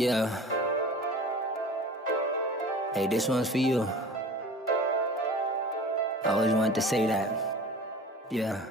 Yeah. Hey, this one's for you. I always wanted to say that. Yeah.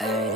Hey.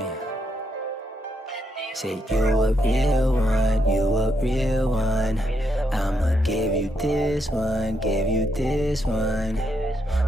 Say you a real one, you a real one. I'ma give you this one, give you this one.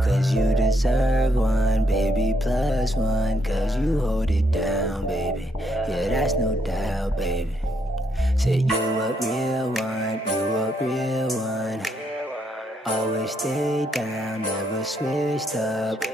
Cause you deserve one, baby, plus one. Cause you hold it down, baby. Yeah, that's no doubt, baby. Say you a real one, you a real one. Always stay down, never switched up.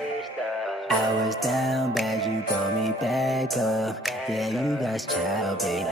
I was down bad, you brought me back up. Yeah, you got style, baby.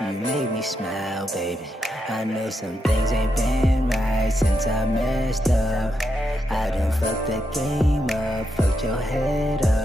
You made me smile, baby. I know some things ain't been right since I messed up. I done fucked the game up, fucked your head up.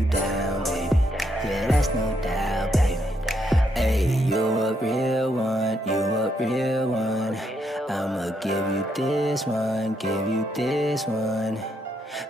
You down, baby. Yeah, that's no doubt, baby. Hey, you a real one, you a real one. I'ma give you this one, give you this one.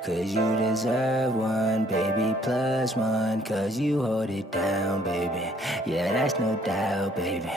Cause you deserve one, baby, plus one. Cause you hold it down, baby. Yeah, that's no doubt, baby.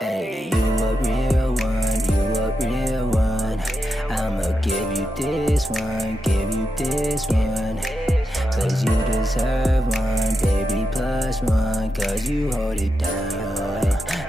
Hey, you a real one, you a real one. I'ma give you this one, give you this one. Cause you deserve one, baby, plus one. Cause you hold it down.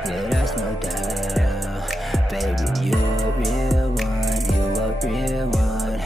Yeah, that's no doubt. Baby, you a real one, you a real one.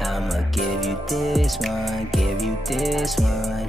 I'ma give you this one, give you this one.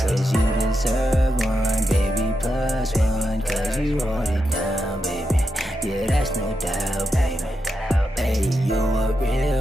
Cause you deserve one, baby, plus one. Cause you hold it down, baby. Yeah, that's no doubt, baby. Hey, you a real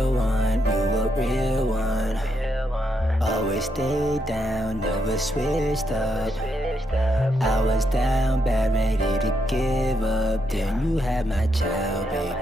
Always stay down, never switched up. I was down bad, ready to give up. Then you had my child, baby.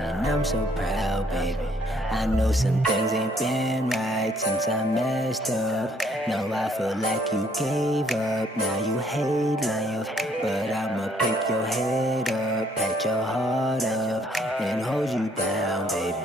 And I'm so proud, baby. I know some things ain't been right since I messed up. Now I feel like you gave up. Now you hate life. But I'ma pick your head up, pat your heart up, and hold you down, baby.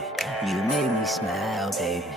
You make me smile, baby.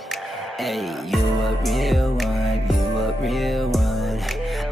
Hey, you a real one, you a real one.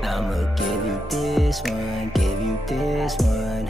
I'ma give you this one, give you this one.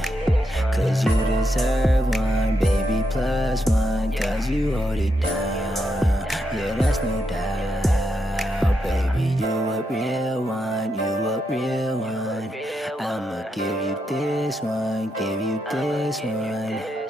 Cause you deserve one, baby, plus one. Cause you hold it down. Yeah, that's no doubt. Baby, you a real one, you a real one. I'ma give you this one, give you this one.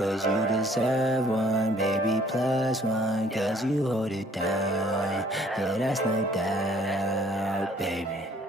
Cause you deserve one, baby, plus one. Cause you hold it down. Yeah, that's no doubt, baby.